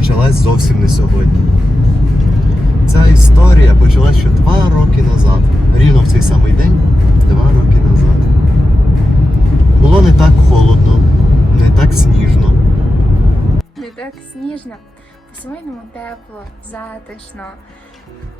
почалась зовсім не сьогодні. Ця історія почалась ще два роки назад. Рівно в цей самий день, два роки назад. Було не так холодно, не так сніжно. Не так сніжно, по-сімейному тепло, затишно.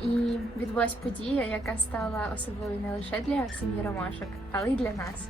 І відбулась подія, яка стала особливою не лише для сім'ї Ромашок, але й для нас.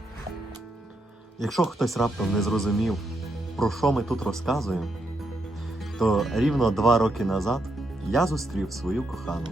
Якщо хтось раптом не зрозумів, про що ми тут розказуємо, то рівно два роки назад я зустрів свою кохану.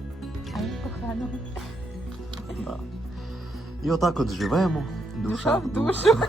А я коханого. Да. І отак от живемо, душа, Душа в душу.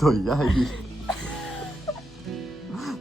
То я їй,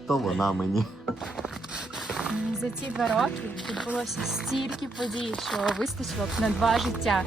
то вона мені. За ці два роки відбулося стільки подій, що вистачило б на два життя.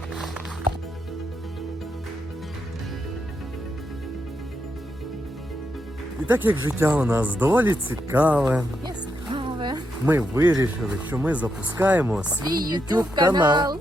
І так як життя у нас доволі цікаве, Яскраве. ми вирішили, що ми запускаємо свій YouTube канал.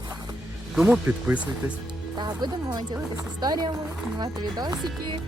Тому підписуйтесь. Та будемо ділитися історіями, знімати відосики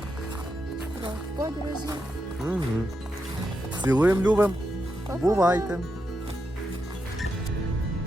про подорожі. Угу. Цілуємо любим. Па-па. Бувайте.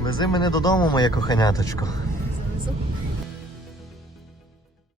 Вези мене додому, моє коханяточко. Завезу.